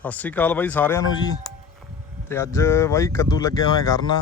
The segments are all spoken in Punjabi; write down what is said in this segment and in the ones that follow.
ਸਤਿ ਸ੍ਰੀ ਅਕਾਲ ਬਾਈ ਸਾਰਿਆਂ ਨੂੰ ਜੀ। ਤੇ ਅੱਜ ਬਾਈ ਕੱਦੂ ਲੱਗੇ ਹੋਏ ਕਰਨ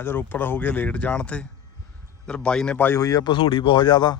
ਅੱਜ ਰੋਪੜ ਹੋ ਗਏ ਲੇਟ ਜਾਣ ਤੇ। ਇਧਰ ਬਾਈ ਨੇ ਪਾਈ ਹੋਈ ਆ ਭਸੂੜੀ ਬਹੁਤ ਜ਼ਿਆਦਾ।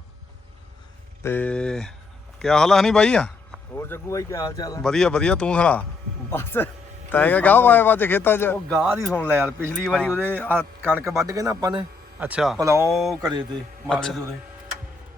ਤੇ ਕਿਆ ਹਾਲ ਆ ਨਹੀਂ ਬਾਈ ਆ? ਹੋਰ ਜੱਗੂ ਬਾਈ ਕੀ ਹਾਲ ਚਾਲ ਆ? ਵਧੀਆ ਵਧੀਆ। ਤੂੰ ਸੁਣਾ? ਬਸ। ਤੈਂ ਕਿਹਾ ਗਾਹ ਪਾਇਆ ਵਾ ਅੱਜ ਖੇਤਾਂ 'ਚ? ਉਹ ਗਾਹ ਦੀ ਸੁਣ ਲੈ ਯਾਰ ਪਿਛਲੀ ਵਾਰੀ ਉਹਦੇ ਕਣਕ ਵੱਢ ਕੇ ਨਾ ਆਪਾਂ ਨੇ। ਅੱਛਾ। ਪਲਾਉ ਕਰੇ ਤੇ ਮਾਰੇ ਤੇ ਉਹਦੇ।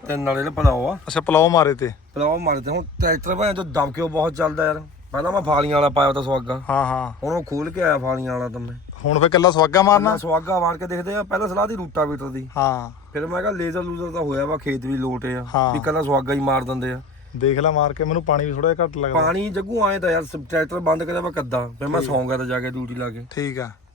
ਤੇ ਨਾਲੇ ਪਲਾਉ ਆ। ਅੱਛਾ ਪਲਾਉ ਮਾਰੇ ਤੇ। ਪਲਾਉ ਮਾਰੇ ਤੇ। ਹੁਣ ਟਰੈਕਟਰ ਭਾਵੇਂ ਜੋ ਦਬ ਕੇ ਬਹੁਤ ਚੱਲਦਾ ਯਾਰ। ਪਹਿਲਾਂ ਮੈਂ ਫਾਲੀਆਂ ਵਾਲਾ ਪਾਇਆ ਤਾਂ ਸਵਾਗਾ ਹਾਂ ਹਾਂ। ਹੁਣ ਉਹ ਖੋਲ ਕੇ ਆਇਆ ਫਾਲੀਆਂ ਵਾਲਾ ਤਾਂ ਮੈਂ। ਹੁਣ ਫੇ ਕੱਲਾ ਸਵਾਗਾ ਮਾਰਨਾ? ਸਵਾਗਾ ਮਾਰ ਕੇ ਦੇਖਦੇ ਆ ਪਹਿਲਾਂ ਸਲਾਹ ਦੀ ਰੂਟਾਵੀਟਰ ਦੀ। ਹਾਂ। ਫਿਰ ਮੈਂ ਕਿਹਾ ਲੇਜ਼ਰ ਲੂਜ਼ਰ ਤਾਂ ਹੋਇਆ ਵਾ ਖੇਤ ਵੀ ਲੋਟੇ ਆ ਹਾਂ। ਵੀ ਕੱਲਾ ਸਵਾਗਾ ਹੀ ਮਾਰ ਦਿੰਦੇ ਆ। ਦੇਖ ਲੈ ਮਾਰ ਕੇ ਮੈਨੂੰ ਪਾਣੀ ਵੀ ਥੋੜਾ ਜਿਹਾ ਘੱਟ ਲੱਗਦਾ। ਪਾਣੀ ਜੱਗੂ ਆਏ ਤਾਂ ਯਾਰ ਸ- ਟਰੈਕਟਰ ਬੰਦ ਕਰਿਆ ਵਾ ਕੱਦਾ ਫਿਰ ਮੈਂ ਸੌਂ ਗਿਆ ਤਾਂ ਜਾ ਕੇ ਡਿਊਟੀ ਲਾ ਕੇ। ਠੀਕ ਆ।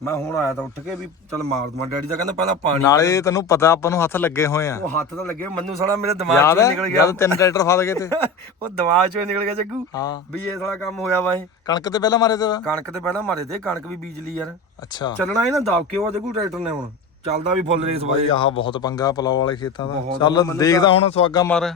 ਮੈਂ ਹੁਣ ਆਇਆ ਤਾਂ ਉੱਠ ਕੇ ਵੀ ਚੱਲ ਮਾਰ ਦਵਾਂ ਡੈਡੀ ਤਾਂ ਕਹਿੰਦਾ ਪਹਿਲਾਂ ਪਾਣੀ ਨਾਲੇ ਤੈਨੂੰ ਪਤਾ ਆਪਾਂ ਨੂੰ ਹੱਥ ਲੱਗੇ ਹੋਏ ਆ। ਉਹ ਹੱਥ ਤਾਂ ਲੱਗੇ ਮੈਨੂੰ ਸਾਲਾ ਮੇਰੇ ਦਿਮਾਗ ਯਾਦ ਚੋਂ ਹੈ? ਨਿਕਲ ਗਿਆ। ਜਦ ਤਿੰਨ ਟਰੈਕਟਰ ਫਸ ਗਏ ਤੇ। ਉਹ ਦਿਮਾਗ ਚੋਂ ਹੀ ਨਿਕਲ ਗਿਆ ਜੱਗੂ ਹਾਂ। ਵੀ ਇਹ ਸਾਲਾ ਕੰਮ ਹੋਇਆ ਵਾ ਇਹ। ਕਣਕ ਤੇ ਪਹਿਲਾਂ ਮਾਰੇ ਤੇ ਵਾ? ਕਣਕ ਤੇ ਪਹਿਲਾਂ ਮਾਰੇ ਤੇ ਕਣਕ ਵੀ ਬੀਜ ਲਈ ਯਾਰ। ਅੱਛਾ। ਚੱਲਣਾ ਇਹ ਨਾ ਦਬ ਕੇ ਉਹ ਜੱਗੂ ਟਰੈਕਟਰ ਨੇ ਹੁਣ। ਚੱਲਦਾ ਵੀ ਫੁੱਲ ਰੇਸ ਬਾਈ ਬਾਈ ਆਹ ਬਹੁਤ ਪੰਗਾ ਪਲਾਉ ਵਾਲੇ ਖੇਤਾਂ ਦਾ। ਬਹੁਤ ਚੱਲ ਦੇਖਦਾ ਹੁਣ ਸਵਾਗਾ ਮਾਰ।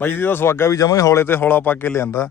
ਬਾਈ ਜੀ ਦਾ ਸਵਾਗਾ ਵੀ ਜਮਾਂ ਹੀ ਹੌਲੇ ਤੇ ਹੌਲਾ ਪਾ ਕੇ ਲਿਆਂਦਾ।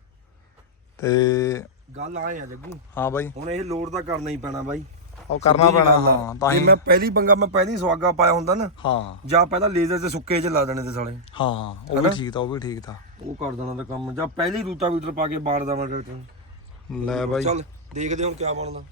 ਤੇ ਗੱਲ ਆਏ ਆ ਜੱਗੂ। ਹਾਂ ਬਾਈ। ਹੁਣ ਇਹ ਲੋਡ ਤਾਂ ਕਰਨਾ ਹੀ ਪੈਣਾ ਬਾਈ। ਉਹ ਕਰਨਾ ਸਿੱਧੀ ਪੈਣਾ ਗੱਲ ਆ। ਹਾਂ ਤਾਂ ਜੇ ਹੀ ਮੈਂ ਪਹਿਲੀ ਪੰਗਾ ਮੈਂ ਪਹਿਲੀ ਸਵਾਗਾ ਪਾਇਆ ਹੁੰਦਾ ਨਾ ਹਾਂ। ਜਾਂ ਪਹਿਲਾਂ ਲੇਜ਼ਰ ਤੇ ਸੁੱਕੇ ਚ ਲਾ ਦੇਣੇ ਤੇ ਸਾਲੇ। ਹਾਂ ਉਹ ਵੀ ਠੀਕ ਤਾਂ ਉਹ ਵੀ ਠੀਕ ਤਾਂ। ਉਹ ਕਰ ਦੇਣਾ ਤਾਂ ਕੰਮ ਜਾਂ ਪਹਿਲੀ ਰੂਟਾਵੀਟਰ ਪਾ ਕੇ ਬਾੜ ਦੇਣਾ ਟਰੈਕਟਰ ਲੈ ਬਾਈ। ਚੱਲ ਦੇਖਦੇ ਹੁਣ ਕੀ ਬਣਦਾ।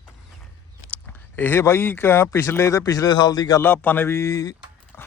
ਇਹ ਬਾਈ ਇੱਕ ਪਿਛਲੇ ਤੇ ਪਿਛਲੇ ਸਾਲ ਦੀ ਗੱਲ ਆ ਆਪਾਂ ਨੇ ਵੀ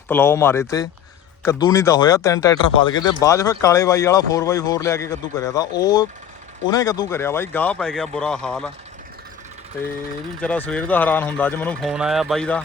ਪਲਾਉ ਮਾਰੇ ਤੇ। ਕੱਦੂ ਨਹੀਂ ਤਾਂ ਹੋਇਆ ਤਿੰਨ ਟਰੈਕਟਰ ਫਸ ਗਏ ਤੇ ਬਾਅਦ 'ਚ ਫਿਰ ਕਾਲੇ ਬਾਈ ਵਾਲਾ 4x4 ਲਿਆ ਕੇ ਕੱਦੂ ਕਰਿਆ ਤਾਂ ਉਹ ਉਹਨੇ ਕੱਦੂ ਕਰਿਆ ਬਾਈ ਗਾਹ ਪੈ ਗਿਆ ਬੁਰਾ ਹਾਲ। ਤੇ ਇਹ ਵੀ ਵਿਚਾਰਾ ਸਵੇਰ ਦਾ ਹੈਰਾਨ ਹੁੰਦਾ, ਅੱਜ ਮੈਨੂੰ ਫੋਨ ਆਇਆ ਬਾਈ ਦਾ।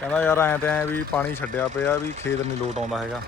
ਕਹਿੰਦਾ ਯਾਰ ਐਂ ਤੇ ਐ ਵੀ ਪਾਣੀ ਛੱਡਿਆ ਪਿਆ ਵੀ ਖੇਤ ਨਹੀਂ ਲੋਟ ਆਉਂਦਾ ਹੈਗਾ।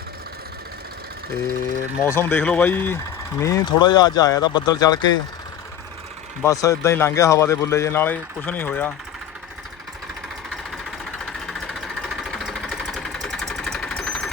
ਤੇ ਮੌਸਮ ਦੇਖ ਲਓ ਬਾਈ, ਮੀਂਹ ਥੋੜਾ ਜਿਹਾ ਅੱਜ ਆਇਆ ਤਾਂ ਬੱਦਲ ਚੜ ਕੇ। ਬਸ ਇਦਾਂ ਹੀ ਲੰਘ ਗਿਆ ਹਵਾ ਦੇ ਬੁੱਲੇ ਜੇ, ਨਾਲੇ ਕੁਝ ਨਹੀਂ ਹੋਇਆ।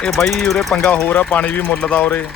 ਇਹ ਬਾਈ ਉਰੇ ਪੰਗਾ ਹੋਰ ਆ, ਪਾਣੀ ਵੀ ਮੁੱਲ ਦਾ ਉਰੇ।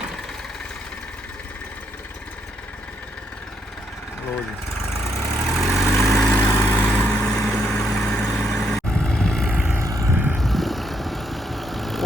ਲੋ ਜੀ।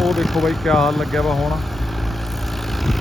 ਉਹ ਦੇਖੋ ਬਾਈ ਕਿਆ ਹਾਲ ਲੱਗਿਆ ਵਾ ਹੁਣ।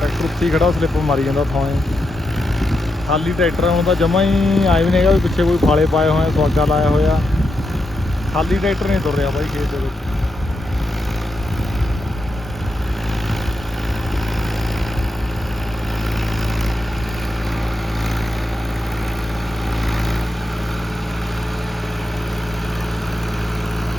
ਟਰੈਕਟਰ ਉੱਤੇ ਹੀ ਖੜਾ ਸਲਿੱਪ ਮਾਰੀ ਜਾਂਦਾ ਥਾਂ ਖਾਲੀ ਟਰੈਕਟਰ ਹੁਣ ਤਾਂ ਜਮਾ ਹੀ ਆਏ ਵੀ ਨਹੀਂ ਹੈਗਾ ਵੀ ਪਿੱਛੇ ਕੋਈ ਫਾਲੇ ਪਾਏ ਹੋਏ ਆ ਸਵਾਗਾ ਲਾਇਆ ਹੋਇਆ। ਖਾਲੀ ਟਰੈਕਟਰ ਨਹੀਂ ਤੁਰ ਰਿਹਾ ਬਾਈ ਖੇਤ ਦੇ ਵਿੱਚ।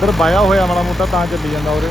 ਇੱਧਰ ਬਾਇਆ ਹੋਇਆ ਮਾੜਾ ਮੋਟਾ, ਤਾਂ ਚੱਲੀ ਜਾਂਦਾ ਉਰੇ।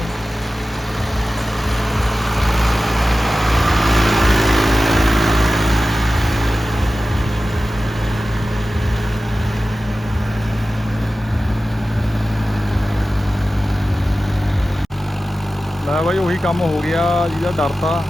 ਲੈ ਬਾਈ, ਉਹੀ ਕੰਮ ਹੋ ਗਿਆ, ਜਿਹਦਾ ਡਰ ਤਾ।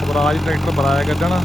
ਸਵਰਾਜ ਟਰੈਕਟਰ ਬੁਲਾਇਆ ਕੱਢਣ।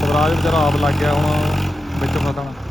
ਸਵਰਾਜ ਵਿਚਾਰਾ ਆਪ ਲੱਗ ਗਿਆ ਹੁਣ, ਵਿੱਚ ਫਸਣ।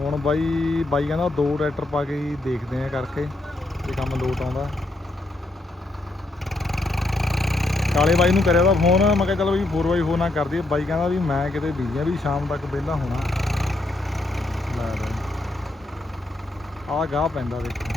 ਹੁਣ ਬਾਈ ਬਾਈ ਕਹਿੰਦਾ ਦੋ ਟਰੈਕਟਰ ਪਾ ਕੇ ਹੀ ਦੇਖਦੇ ਆ ਕਰਕੇ ਜੇ ਕੰਮ ਲੋਟ ਆਉਂਦਾ। ਕਾਲੇ ਬਾਈ ਨੂੰ ਕਰਿਆ ਦਾ ਫੋਨ, ਮੈਂ ਕਿਹਾ ਚਲ ਬਾਈ 4x4 ਨਾ ਕਰ ਦਈਏ ਬਾਈ ਕਹਿੰਦਾ ਵੀ ਮੈਂ ਕਿਤੇ ਬੀਜਿਆ ਵੀ ਸ਼ਾਮ ਤੱਕ ਵਿਹਲਾ ਹੋਣਾ। ਲੈ ਬਾਈ। ਆ ਗਾਹ ਪੈਂਦਾ ਦੇਖੋ।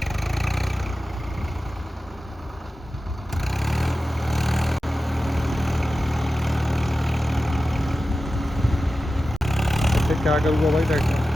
ਇੱਥੇ ਕਿਆ ਕਰੂਗਾ ਬਾਈ ਟਰੈਕਟਰ?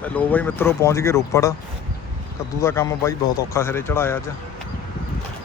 ਤੇ ਲੋ ਬਾਈ ਮਿੱਤਰੋ ਪਹੁੰਚ ਗਏ ਰੋਪੜ। ਕੱਦੂ ਦਾ ਕੰਮ ਬਾਈ ਬਹੁਤ ਔਖਾ ਸਿਰੇ ਚੜਾਇਆ ਅੱਜ।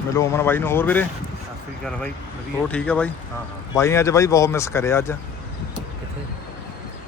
ਮਿਲੋ ਅਮਨ ਬਾਈ ਨੂੰ ਹੋਰ ਵੀਰੇ। ਸਤਿ ਸ੍ਰੀ ਅਕਾਲ ਬਾਈ ਹੋਰ ਠੀਕ ਹੈ ਬਾਈ? ਹਾਂ ਹਾਂ। ਬਾਈ ਨੇ ਅੱਜ ਬਾਈ ਬਹੁਤ ਮਿਸ ਕਰਿਆ ਅੱਜ। ਕਿੱਥੇ?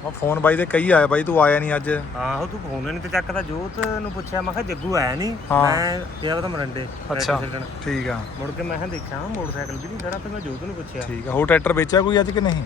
ਮੈਂ ਫੋਨ ਬਾਈ ਦੇ ਕਈ ਆਇਆ ਬਾਈ ਤੂੰ ਆਇਆ ਨਹੀਂ ਅੱਜ। ਆਹੋ ਤੂੰ ਫੋਨ ਨਹੀਂ ਤੇ ਚੱਕਦਾ। ਜੋਤ ਨੂੰ ਪੁੱਛਿਆ ਮੈਂ ਕਿਹਾ ਜੱਗੂ ਆਇਆ ਨਹੀਂ ਹਾਂ। ਮੈਂ ਗਿਆ ਤਾਂ ਮਰੰਡੇ ਅੱਛਾ ਛੱਡਣ। ਠੀਕ ਆ। ਮੁੜ ਕੇ ਮੈਂ ਕਿਹਾ ਦੇਖਿਆ ਮੋਟਰਸਾਈਕਲ ਵੀ ਨਹੀਂ ਖੜਾ ਤੇ ਮੈਂ ਜੋਤ ਨੂੰ ਪੁੱਛਿਆ। ਠੀਕ ਆ ਹੋਰ ਟਰੈਕਟਰ ਵੇਚਿਆ ਕੋਈ ਅੱਜ ਕਿ ਨਹੀਂ?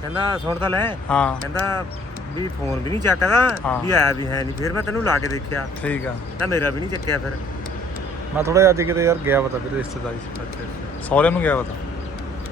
ਕਹਿੰਦਾ ਸੁਣ ਤਾਂ ਲੈ। ਹਾਂ। ਕਹਿੰਦਾ ਵੀ ਫੋਨ ਵੀ ਨਹੀਂ ਚੱਕਦਾ ਹਾਂ। ਵੀ ਆਇਆ ਵੀ ਹੈ ਨਹੀਂ ਫਿਰ ਮੈਂ ਤੈਨੂੰ ਲਾ ਕੇ ਦੇਖਿਆ। ਠੀਕ ਆ। ਤਾਂ ਮੇਰਾ ਵੀ ਨਹੀਂ ਚੱਕਿਆ ਫਿਰ। ਮੈਂ ਥੋੜਾ ਜਿਹਾ ਅੱਜ ਕਿਤੇ ਯਾਰ ਗਿਆ ਪਤਾ ਵੀਰੇ ਰਿਸ਼ਤੇਦਾਰੀ। 'ਚ ਅੱਛਾ। ਨੂੰ ਗਿਆ ਪਤਾ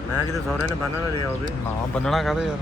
ਮੈਂ ਕਿਤੇ ਸਹੁਰੇ ਨੇ ਬੰਨ੍ਹਣਾ ਲਿਆ ਹੋਵੇ ਨਾ ਬੰਨਣਾ ਕਾਹਦੇ ਯਾਰ?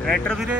ਟਰੈਕਟਰ ਵੀਰੇ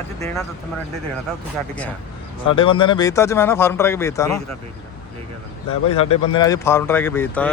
ਅੱਜ ਦੇਣਾ ਤਾਂ ਉੱਥੇ ਮਰੰਡੇ ਦੇਣਾ ਤਾਂ ਉੱਥੇ ਛੱਡ ਕੇ ਆਇਆ। ਸਾਡੇ ਬੰਦੇ ਨੇ ਵੇਚਤਾ ਅੱਜ ਮੈਂ ਨਾ ਫਾਰਮ ਟਰੈਕ ਵੇਚਤਾ ਨਾ। ਵੇਚਦਾ ਵੇਚਦਾ ਲੈ ਗਿਆ ਬੰਦੇ। ਲੈ ਬਾਈ ਸਾਡੇ ਬੰਦੇ ਨੇ ਅੱਜ ਫਾਰਮ ਟਰੈਕ ਵੇਚਤਾ।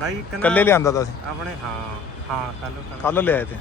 ਬਾਈ ਇੱਕ ਨਾ ਕੱਲੇ ਲਿਆਂਦਾ ਤਾ ਅਸੀਂ। ਆਪਣੇ ਹਾਂ ਹਾਂ ਕੱਲ ਕੱਲ ਕੱਲ ਲਿਆਏ ਤੇ।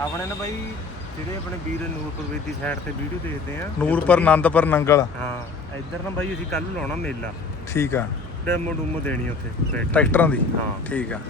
ਆਪਣੇ ਨਾ ਬਾਈ ਜਿਹੜੇ ਆਪਣੇ ਵੀਰ ਨੂਰਪੁਰ ਵੇਦੀ ਸਾਈਡ ਤੇ ਵੀਡੀਓ ਦੇਖਦੇ ਆ ਨੂਰਪੁਰ ਆਨੰਦਪੁਰ ਨੰਗਲ। ਹਾਂ ਇੱਧਰ ਨਾ ਬਾਈ ਅਸੀਂ ਕੱਲ ਲਾਉਣਾ ਮੇਲਾ। ਠੀਕ ਆ। ਡੈਮੋ ਡੂਮੋ ਦੇਣੀ ਉੱਥੇ ਟਰੈਕਟਰ ਦੀ? ਹਾਂ। ਠੀਕ ਆ।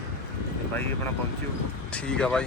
ਬਾਈ ਆਪਣਾ ਪਹੁੰਚਿਓ। ਠੀਕ ਆ ਬਾਈ।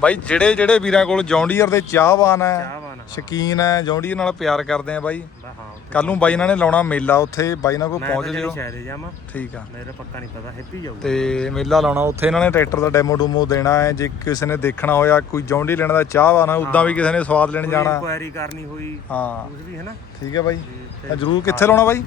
ਬਾਈ ਜਿਹੜੇ ਜਿਹੜੇ ਵੀਰਾਂ ਕੋਲ ਜੌਂਡੀਅਰ ਦੇ ਚਾਹਵਾਨ ਹੈ ਸ਼ਕੀਨ ਹੈ ਜੌਂਡੀਅਰ ਨਾਲ ਪਿਆਰ ਕਰਦੇ ਆ ਬਾਈ। ਕੱਲ ਨੂੰ ਬਾਈ ਇਹਨਾਂ ਨੇ ਲਾਉਣਾ ਮੇਲਾ ਉੱਥੇ ਬਾਈ ਨਾਲ ਕੋਈ ਪਹੁੰਚ ਜਿਓ। ਠੀਕ ਆ। ਮੇਰੇ ਪੱਕਾ ਨਹੀਂ ਪਤਾ ਹੈਪੀ ਜਾਊਗਾ। ਤੇ ਮੇਲਾ ਲਾਉਣਾ ਉੱਥੇ ਇਹਨਾਂ ਨੇ ਟਰੈਕਟਰ ਦਾ ਡੈਮੋ ਡੂਮੋ ਦੇਣਾ ਹੈ ਜੇ ਕਿਸੇ ਨੇ ਦੇਖਣਾ ਹੋਇਆ ਕੋਈ ਜੌਂਡੀ ਲੈਣ ਦਾ ਚਾਹਵਾਨ ਹੈ ਉਦਾਂ ਵੀ ਕਿਸੇ ਨੇ ਸਵਾਦ ਲੈਣ ਜਾਣਾ। ਇਨਕੁਆਇਰੀ ਕਰਨੀ ਹੋਈ ਹਾਂ। ਉਸ ਵੀ ਹੈ ਨਾ ਠੀਕ ਹੈ ਬਾਈ। ਜਰੂਰ ਕਿੱਥੇ ਲਾਉਣਾ ਬਾਈ?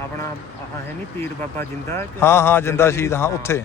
ਆਪਣਾ ਆਹ ਹੈ ਨਹੀਂ ਪੀਰ ਬਾਬਾ ਜਿੰਦਾ ਹਾਂ ਹਾਂ ਜਿੰਦਾ ਸ਼ਹੀਦ ਹਾਂ ਉੱਥੇ।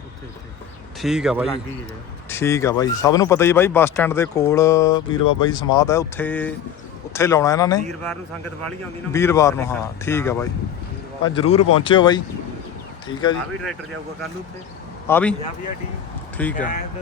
ਠੀਕ ਆ ਬਾਈ। ਠੀਕ ਆ ਬਾਈ। ਸਭ ਨੂੰ ਪਤਾ ਹੀ ਬਾਈ ਬੱਸ ਸਟੈਂਡ ਦੇ ਕੋਲ ਪੀਰ ਬਾਬਾ ਜੀ ਸਮਾਧ ਹੈ ਉੱਥੇ ਉੱਥੇ ਲਾਉਣਾ ਇਹਨਾਂ ਨੇ। ਵੀਰਵਾਰ ਨੂੰ ਸੰਗਤ ਵਾਲੀ ਆਉਂਦੀ ਨਾ। ਵੀਰਵਾਰ ਨੂੰ ਹਾਂ ਠੀਕ ਆ ਬਾਈ। ਤਾਂ ਜਰੂਰ ਪਹੁੰਚਿਓ ਬਾਈ। ਠੀਕ ਆ ਜੀ। ਆ ਵੀ ਟਰੈਕਟਰ ਜਾਊਗਾ ਕੱਲ ਨੂੰ ਉੱਤੇ ਆ ਵੀ? 50 50 ਟੀ ਠੀਕ ਆ। ਸ਼ਾਇਦ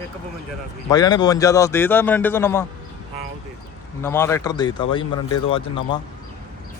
152 ਦਾ ਸੀ। ਬਾਈ ਇਹਨਾਂ ਨੇ 52 10 ਦੇਤਾ ਮਰੰਡੇ ਤੋਂ ਨਵਾਂ? ਹਾਂ ਉਹ ਦੇ ਨਵਾਂ ਟਰੈਕਟਰ ਦੇਤਾ ਬਾਈ ਮਰੰਡੇ ਤੋਂ ਅੱਜ ਨਵਾਂ।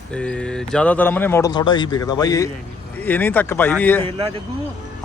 ਤੇ ਜ਼ਿਆਦਾਤਰ ਅਮਨੇ ਮਾਡਲ ਥੋੜਾ ਇਹੀ ਵਿਕਦਾ ਬਾਈ। ਇਹ ਇਹ ਨਹੀਂ ਤੱਕ ਭਾਈ ਵੀ ਇਹ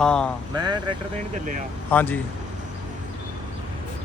ਹਾਂ। ਮੈਂ ਟਰੈਕਟਰ ਦੇਣ ਚੱਲਿਆ। ਹਾਂਜੀ।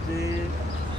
ਤੇ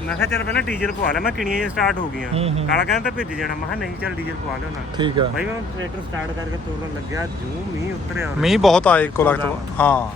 ਮੈਂ ਕਿਹਾ ਚੱਲ ਪਹਿਲਾਂ ਡੀਜ਼ਲ ਪਵਾ ਲੈ ਮੈਂ ਕਿਣੀਆਂ ਜਿਹੀਆਂ ਸਟਾਰਟ ਹੋ ਗਈਆਂ। ਹੂੰ, ਹੂੰ। ਕਾਲਾ ਕਹਿੰਦਾ ਤਾਂ ਭੇਜ ਜਾਣਾ। ਮੈਂ ਕਿਹਾ ਨਹੀਂ ਚੱਲ ਡੀਜ਼ਲ ਪਵਾ ਲਿਓ ਨਾ ਠੀਕ ਆ। ਭਾਈ ਮੈਂ ਟਰੈਕਟਰ ਸਟਾਰਟ ਕਰਕੇ ਤੋਰਨ ਲੱਗਿਆ। ਜੂ ਮੀਂਹ ਉਤਰਿਆ। ਮੀਂਹ ਬਹੁਤ ਆਏ ਇੱਕੋ ਲੱਗ ਤੋਂ। ਹਾਂ।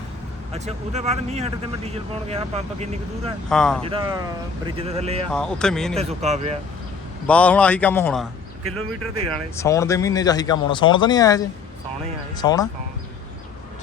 ਅੱਛਾ ਉਹਦੇ ਬਾਅਦ ਮੀਂਹ ਹਟ ਤੇ ਮੈਂ ਡੀਜ਼ਲ ਪਾਉਣ ਗਿਆ। ਪੰਪ ਕਿੰਨੀ ਕੁ ਦੂਰ ਹੈ ਹਾਂ। ਜਿਹੜਾ ਬ੍ਰਿਜ ਦੇ ਥੱਲੇ ਆ ਹਾਂ ਉੱਥੇ ਮੀਂਹ ਉੱਥੇ ਨਹੀਂ। ਸੁੱਕਾ ਪਿਆ। ਬਾ ਹੁਣ ਆਹੀ ਕੰਮ ਹੋਣਾ। ਕਿਲੋਮੀਟਰ ਦੇ ਨਾਲੇ ਸੌਣ ਦੇ ਮਹੀਨੇ 'ਚ ਆਹੀ ਕੰਮ ਹੋਣਾ। ਸੌਣ ਤਾਂ ਨਹੀਂ ਆਇਆ ਜੇ ਸੌਣੇ ਆਏ। ਸੌਣ? ਸੌਣ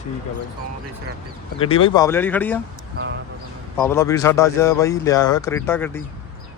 ਠੀਕ ਆ ਬਾਈ। ਸੌਣ ਦੇ ਸ਼ਰਾਟੇ ਗੱਡੀ ਬਾਈ ਪਾਵਲੇ ਵਾਲੀ ਖੜੀ ਆ? ਹਾਂ। ਪਾਵਲਾ ਵੀਰ ਸਾਡਾ ਅੱਜ ਬਾਈ ਲਿਆ ਹੋਇਆ ਕਰੇਟਾ ਗੱਡੀ।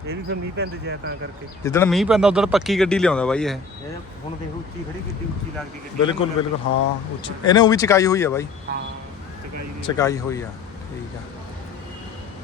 ਇਹ ਵੀ ਫਿਰ ਮੀਂਹ ਪੈਂਦੇ ਜਾਇ ਤਾਂ ਕਰਕੇ। ਜਿੱਦਣ ਮੀਂਹ ਪੈਂਦਾ ਉਦੋਂ ਪੱਕੀ ਗੱਡੀ ਲਿਆਉਂਦਾ ਬਾਈ ਇਹ। ਇਹ ਹੁਣ ਦੇਖ ਉੱਚੀ ਖੜੀ ਕਿੱਡੀ ਉੱਚੀ ਲੱਗਦੀ ਗੱਡੀ। ਬਿਲਕੁਲ ਬਿਲਕੁਲ ਹਾਂ ਉੱਚੀ। ਇਹਨੇ ਉਹ ਵੀ ਚਕਾਈ ਹੋਈ ਆ ਬਾਈ। ਹਾਂ ਚਕਾਈ ਹੋਈ ਆ। ਠੀਕ ਆ।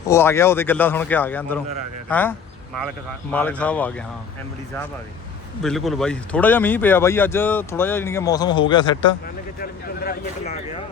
ਉਹ ਆ ਗਿਆ ਉਹਦੇ ਗੱਲਾਂ ਸੁਣ ਕੇ ਆ ਗਿਆ ਅੰਦਰੋਂ। ਹੈਂ? ਮਾਲਕ ਸਾਹਿਬ ਮਾਲਕ ਸਾਹਿਬ ਆ ਗਏ ਹਾਂ। ਐਮਡੀ ਸਾਹਿਬ ਆ ਗਏ। ਬਿਲਕੁਲ ਬਾਈ ਥੋੜਾ ਜਿਹਾ ਮੀਂਹ ਪਿਆ ਬਾਈ ਅੱਜ ਥੋੜਾ ਜਿਹਾ ਕਿ ਮੌਸਮ ਹੋ ਗਿਆ ਸੈੱਟ। ਮੰਨ ਕੇ ਚੱਲ ਵੀ 15 ਮਿੰਟ ਲਾ ਗਿਆ।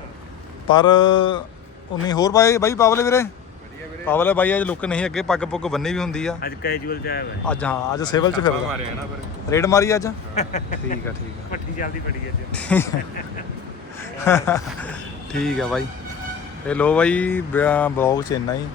ਪਰ ਉਨੀ ਹੋਰ ਬਾਈ ਬਾਈ ਪਾਵਲੇ ਵੀਰੇ। ਪਾਵਲੇ ਬਾਈ ਅੱਜ ਲੁੱਕ ਨਹੀਂ ਅੱਗੇ ਪੱਗ ਪੁੱਗ ਬੰਨੀ ਵੀ ਹੁੰਦੀ ਆ। ਅੱਜ ਕੈਜੂਅਲ ਚ ਆਇਆ ਵਾ ਅੱਜ ਹਾਂ ਅੱਜ ਸਿਵਲ ਚ ਫਿਰਦਾ ਮਾਰਿਆ ਨਾ ਪਰ ਰੇਡ ਮਾਰੀ ਅੱਜ? ਠੀਕ ਆ ਠੀਕ ਆ। ਪੱਠੀ ਚੱਲਦੀ ਬੜੀ ਅੱਜ। ਠੀਕ ਆ ਬਾਈ। ਇਹ ਲੋ ਬਾਈ ਬਲੌਗ ਚ ਇੰਨਾ ਹੀ।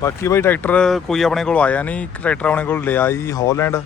ਬਾਕੀ ਬਾਈ ਟਰੈਕਟਰ ਕੋਈ ਆਪਣੇ ਕੋਲ ਆਇਆ ਨਹੀਂ। ਇੱਕ ਟਰੈਕਟਰ ਆਪਣੇ ਕੋਲ ਲਿਆ ਜੀ ਹਾਲੈਂਡ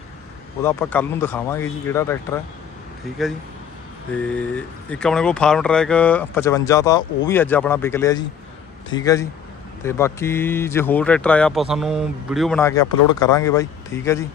ਉਹਦਾ ਆਪਾਂ ਕੱਲ ਨੂੰ ਦਿਖਾਵਾਂਗੇ ਜੀ ਕਿਹੜਾ ਟਰੈਕਟਰ ਹੈ ਠੀਕ ਹੈ ਜੀ। ਤੇ ਇੱਕ ਆਪਣੇ ਕੋਲ ਫਾਰਮ ਟਰੈਕ 55 ਤਾਂ ਉਹ ਵੀ ਅੱਜ ਆਪਣਾ ਵਿਕ ਲਿਆ ਜੀ। ਠੀਕ ਹੈ ਜੀ। ਤੇ ਬਾਕੀ ਜੇ ਹੋਰ ਟਰੈਕਟਰ ਆਇਆ, ਆਪਾਂ ਤੁਹਾਨੂੰ ਵੀਡੀਓ ਬਣਾ ਕੇ ਅਪਲੋਡ ਕਰਾਂਗੇ ਬਾਈ, ਠੀਕ ਹੈ ਜੀ।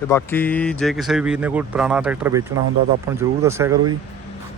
ਤੇ ਬਾਕੀ ਜੇ ਕਿਸੇ ਵੀ ਵੀਰ ਨੇ ਕੋਈ ਪੁਰਾਣਾ ਟਰੈਕਟਰ ਵੇਚਣਾ ਹੁੰਦਾ, ਤਾਂ ਆਪਾਂ ਨੂੰ ਜ਼ਰੂਰ ਦੱਸਿਆ ਕਰੋ ਜੀ।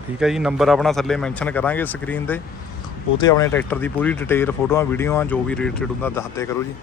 ਠੀਕ ਹੈ ਜੀ ਨੰਬਰ ਆਪਣਾ ਥੱਲੇ ਮੈਂਸ਼ਨ ਕਰਾਂਗੇ ਸਕਰੀਨ ਤੇ। ਉਹ ਤੇ ਆਪਣੇ ਟਰੈਕਟਰ ਦੀ ਪੂਰੀ ਡਿਟੇਲ ਫੋਟੋਆਂ, ਵੀਡੀਓਆਂ, ਜੋ ਵੀ ਰੇਟਡ ਹੁੰਦਾ ਦੱਸਦੇ ਕਰੋ ਜੀ।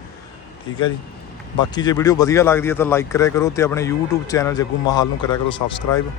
ਠੀਕ ਹੈ ਜੀ। ਬਾਕੀ ਜੇ ਵੀਡੀਓ ਵਧੀਆ ਲੱਗਦੀ ਹੈ, ਤਾਂ ਲਾਈਕ ਕਰਿਆ ਕਰੋ ਤੇ ਆਪਣੇ YouTube ਚੈਨਲ ਜੱਗੂ ਮਹਾਲ ਨੂੰ ਕਰਿਆ ਕਰੋ ਸਬਸਕ੍ਰਾਈਬ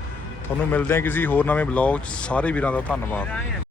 ਤੁਹਾਨੂੰ ਮਿਲਦੇ ਹਾਂ ਕਿਸੇ ਹੋਰ ਨਵੇਂ ਬਲੌਗ 'ਚ। ਸਾਰੇ ਵੀਰਾਂ ਦਾ ਧੰਨਵਾਦ।